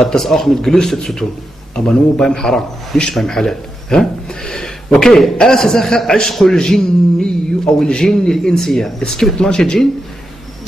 hat das auch mit Gelüste zu tun. Aber nur beim Haram, nicht beim Halal. Ja? Okay, erste Sache. Es gibt manche Jinn,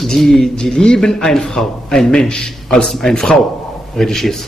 die, die lieben eine Frau, ein Mensch, als eine Frau religiös.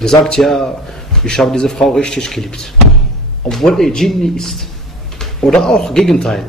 Die sagt ja, ich habe diese Frau richtig geliebt. Obwohl er Jinni ist. Oder auch Gegenteil.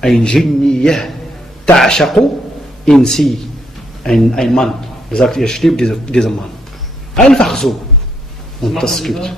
Ein Jinniyah. Ta'ashaqu insi. Ein, ein Mann. Er sagt, ich liebe diese, diesen Mann. Einfach so. Und das gibt.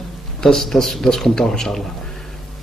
Das, das, das kommt auch, inshallah.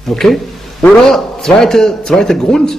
Okay? Oder zweiter zweite Grund.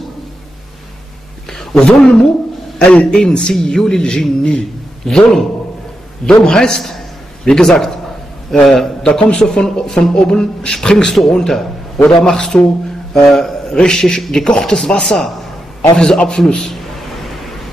Zulmu al-insiyu lil-jinni. Zulm. Zulm heißt, wie gesagt, äh, da kommst du von, von oben, springst du runter. Oder machst du äh, richtig gekochtes Wasser auf diesen Abfluss.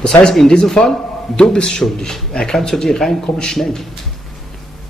Das heißt, in diesem Fall, du bist schuldig. Er kann zu dir reinkommen schnell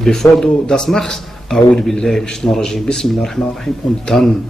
Bevor du das machst, Bismillahirrahmanirrahim und dann,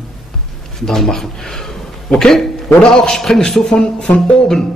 dann machen. Okay? Oder auch springst du von, von oben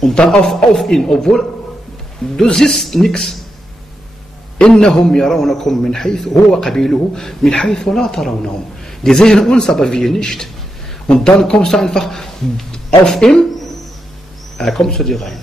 und dann auf, auf ihn, obwohl du siehst nichts. إنهم يرونكم من حيث هو قبيله من حيث لا ترونهم. Die sehen uns, aber wir nicht. Und dann kommst du einfach auf ihm, er kommt zu dir rein.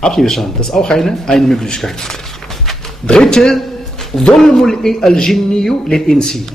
Habt ihr verstanden? Das ist auch eine, eine Möglichkeit. Dritte, Dhulm al-Jinniyu lil-Insi.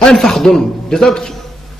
Einfach Dhulm. Der sagt,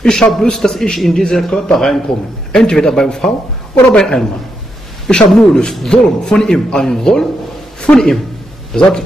ich habe Lust, dass ich in diesen Körper reinkomme. Entweder bei Frau oder bei einem Mann. Ich habe nur Lust. Dhulm von ihm. Ein Dhulm von ihm. Er sagt,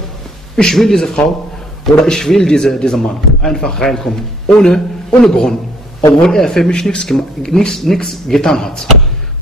ich will diese Frau oder ich will diese, diesen Mann einfach reinkommen. Ohne, ohne Grund. Obwohl er für mich nichts, nichts, nichts getan hat.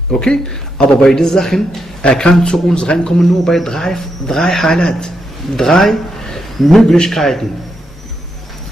Okay? Aber bei diesen Sachen, er kann zu uns reinkommen nur bei drei, drei Halat Drei Möglichkeiten.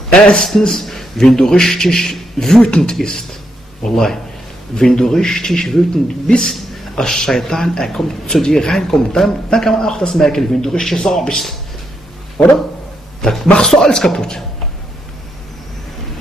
Erstens, wenn du richtig wütend bist. Wallahi. Wenn du richtig wütend bist, als Shaitan, er kommt zu dir reinkommt, dann, dann kann man auch das merken, wenn du richtig sauer bist. Oder? Dann machst du alles kaputt.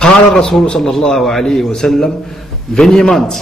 قال الرسول صلى الله عليه وسلم wenn jemand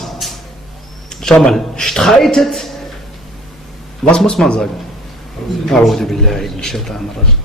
schau mal streitet was muss man sagen أعوذ بالله من الشيطان الرجيم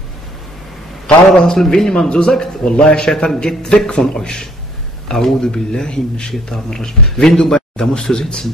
قال الرسول wenn jemand so sagt Wallahi Shaitan geht weg von euch أعوذ بالله من الشيطان الرجيم wenn du bei da musst du sitzen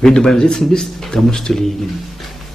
wenn du beim Sitzen bist da musst du liegen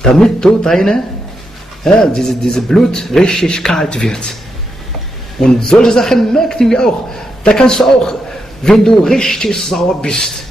damit du deine ja, diese, diese Blut richtig kalt wird und solche Sachen merken wir auch da kannst du auch, wenn du richtig sauer bist,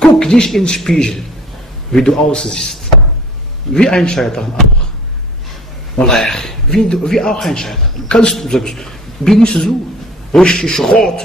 guck dich ins Spiegel, wie du aussiehst. Wie ein والله يا أخي. في في اوخ ان شاء كلش زوج بين سزو وش شغوت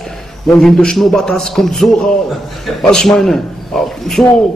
وين فين شنو باتاس كنت زوغا واش ماينة؟ آه، شو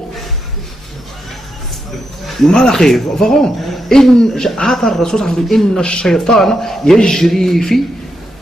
ما أخي فهم إن عطى الرسول صلى الله عليه وسلم إن الشيطان يجري في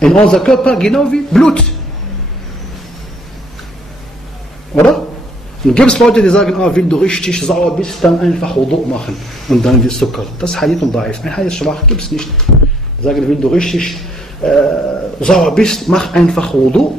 إن أون ذا كوبا جينوفي بلوت. Und gibt es Leute, die sagen, ah, wenn du richtig sauer bist, dann einfach Wudu machen und dann wirst du kalt. Das Hadith und Daif. Ein Hadith schwach gibt es nicht. Die sagen, wenn du richtig äh, sauer bist, mach einfach Wudu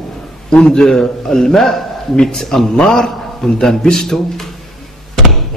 und äh, Al-Ma mit An-Nar und dann bist du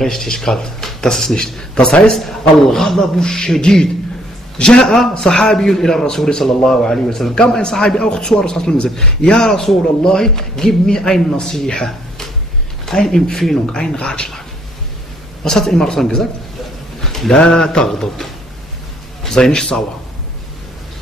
richtig kalt. Das ist nicht. Das heißt, Al-Ghadabu Shadid. جاء صحابي إلى الرسول صلى الله عليه وسلم كم ein Sahabi auch zu Rasul gesagt Ja Rasulallah gib mir eine Nasiha Eine Empfehlung, ein Ratschlag. Was hat Imam Hassan gesagt? La taghdab. Sei nicht sauer.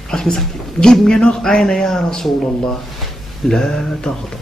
Hat gesagt, gib mir noch eine, ja Rasulallah. La taghdab.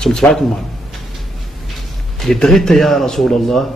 Zum zweiten Mal. Die dritte, ja Rasulallah.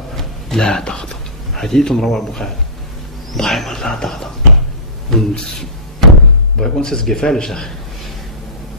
La taghdab. Hadith und Rawal Bukhari. Dreimal la taghdab. Und bei uns ist es gefährlicher.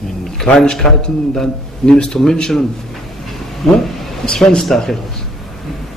In Kleinigkeiten, dann nimmst du München und ne, das Fenster raus.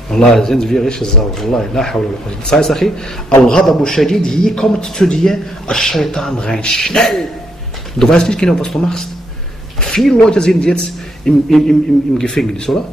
Wallah, sind wir richtig sauer. Wallah, la hawla wa Das heißt, Achi, Al-Ghadabu Shadid, hier kommt zu dir Al-Shaitan rein. Schnell! Du weißt nicht genau, was du machst. Viele Leute sind jetzt im, im, im, im Gefängnis, oder?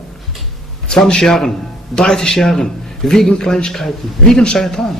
20 Jahren, 30 Jahren, wegen Kleinigkeiten, wegen Shaitan.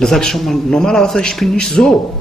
Da sag ich schon mal, normalerweise ich bin nicht so.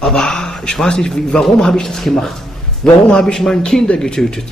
Aber ich weiß nicht, warum habe ich das gemacht? Warum habe ich meine Kinder getötet?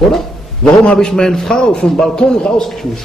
Oder? Warum habe ich meine Frau vom Balkon rausgeschmissen?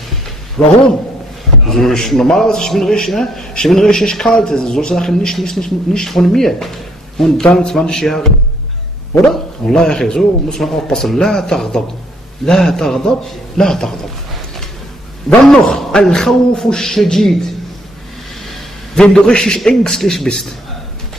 Warum? Also ich, normalerweise, ich bin richtig, ne? ich bin richtig kalt. Also solche Sachen nicht, nicht, nicht, von mir. Und dann 20 Jahre. Oder? Allah, so muss man aufpassen. La taghdab. La taghdab. La taghdab. Dann noch Al-Khawfu Shajid. Wenn du richtig ängstlich bist,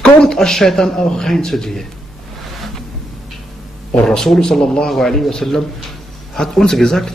kommt Ash-Shaitan auch rein zu dir. Und Rasul sallallahu alaihi wasallam hat uns gesagt,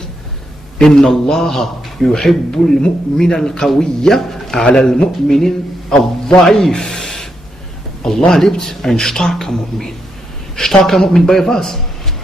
Inna Allah yuhibbul mu'min al-qawiyya ala al-mu'minin al-da'if. Allah liebt ein starker Mu'min. Starker Mu'min bei was?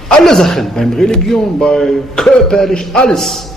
Alle Sachen, beim Religion, bei körperlich, alles.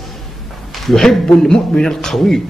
Yuhibbul mu'min al-qawi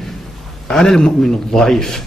ala al-mu'min al-da'if.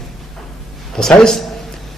Das heißt,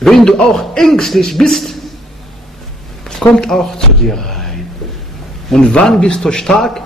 wenn du auch ängstlich bist, kommt auch zu dir Und wann bist du stark?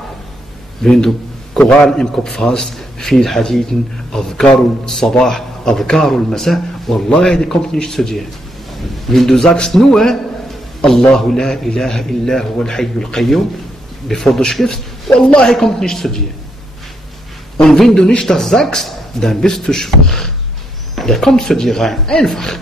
Wenn du Koran im Kopf hast, viel Hadithen, Adhkarul Sabah, Adhkarul Masa, Wallahi, die kommt nicht zu dir. Wenn du sagst nur, Allahu la ilaha illa huwa al-hayyul qayyum, bevor du schläfst, Wallahi kommt nicht zu dir. Und wenn du nicht das sagst, dann bist du schwach. Der kommt zu dir rein. Einfach.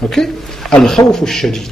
Okay? Al-Khawfu Shadid.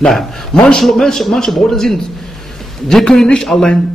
Nein. Manche, manche, manche Brüder sind, die können nicht allein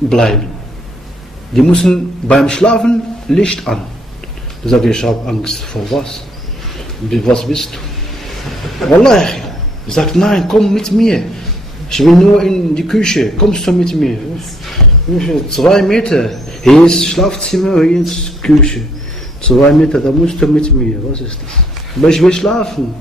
bleiben. Die müssen beim Schlafen Licht an. Du sagst, ich habe Angst. Vor was? Was bist du? Wallah, ich sag, nein, komm mit mir. Ich will nur in die Küche. Kommst du mit mir? Zwei Meter. Hier ist Schlafzimmer, hier ist Küche. Zwei Meter, da musst du mit mir. Was ist das? Aber ich will schlafen.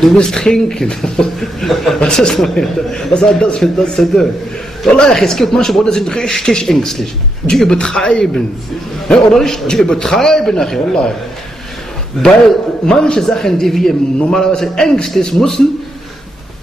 Du willst trinken. Was ist das? Was hat das für das zu tun? Wallah, es gibt manche Leute, die sind richtig ängstlich. Die übertreiben. Ja, oder nicht? Die übertreiben nachher, Wallah. Bei manchen Sachen, die wir normalerweise ängstlich müssen,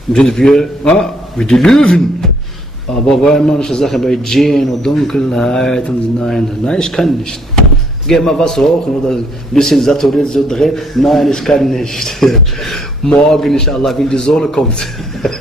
sind wir ja, wie die Löwen. Aber bei manchen Sachen, bei Djinn und Dunkelheit und nein, nein, ich kann nicht geh mal was hoch oder ein bisschen saturiert so drehen. Nein, ich kann nicht. Morgen, nicht, Allah, wenn die Sonne kommt.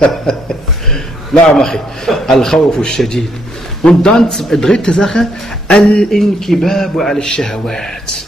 Na, mache. al shadid. Und dann dritte Sache, Al-Inkibabu al-Shahawat.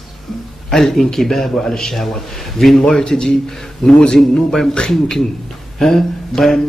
Al-Inkibabu al-Shahawat. Wie Leute, die nur sind, nur beim Trinken, hä? beim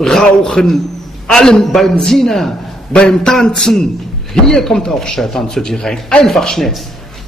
Rauchen, allen beim Sina, beim Tanzen, hier kommt auch Shaitan zu dir rein. Einfach schnell.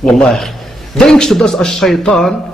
Wallah denkst du dass als Shaitan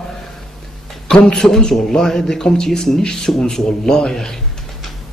kommt zu uns Wallah der kommt jetzt nicht zu uns Wallah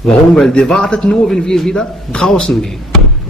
Warum? Weil der wartet nur, wenn wir wieder draußen gehen.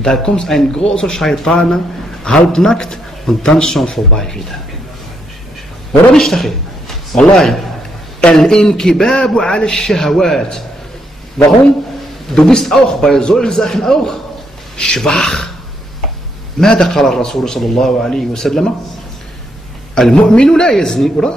Da kommt ein großer Scheitaner, halbnackt und dann schon vorbei wieder. Oder nicht, Tachir? Wallahi. Al-Inkibabu al-Shahawat. Warum? Du bist auch bei solchen Sachen auch schwach. ماذا قال الرسول صلى الله عليه وسلم؟ المؤمن لا يزني. ولا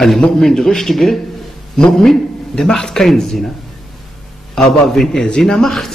المؤمن دغش مؤمن دي ماخت كاين الزنا أبا فين اي زنا ماخت؟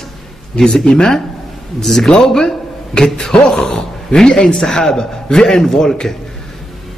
دي إيمان دي زغلوب جت هوخ. في أين سحابة؟ في أين فولكة؟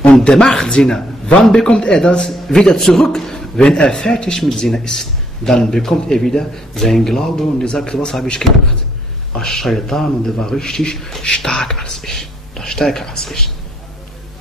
اون دي ماخت زنا. فان بيكومت اي داس فيدا تسوك وين أفاتش من زنا است dann bekommt er wieder sein Glaube und er sagt, was habe ich gemacht? Als Shaitan und er war richtig stark als ich. Das stärker als ich.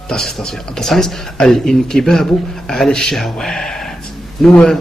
Das ist das. Das heißt, Al-Inkibabu al-Shahwat. Nur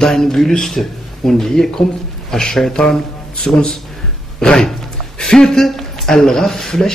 dein Gelüste und hier kommt Al-Shaitan zu uns rein. Vierte, Al-Ghafla.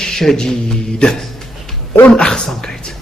Unachtsamkeit.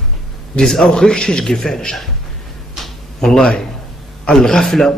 Die ist auch richtig gefährlich. Wallahi. Al-Ghafla.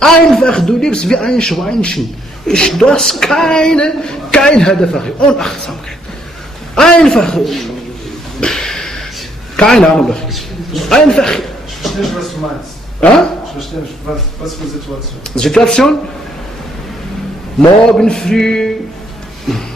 Einfach, du lebst wie ein Schweinchen. Ich, du hast keine, kein Hadaf. Unachtsamkeit. Einfach. Keine Ahnung. Einfach. Ich verstehe nicht, was du meinst. Ja? Ich verstehe nicht, was, was für Situation. Situation? Morgen früh,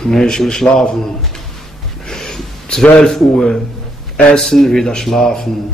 nee, ich will schlafen. 12 Uhr, essen, wieder schlafen.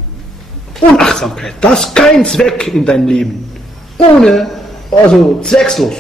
Unachtsamkeit, das ist kein Zweck in deinem Leben. Ohne, also zweckslos.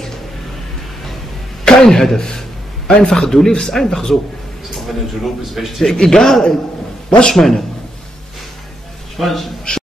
Kein Hadaf. Einfach, du lebst einfach so. Auch wenn der Junub ist, wäscht sich. Egal, was ich meine. Schweinchen.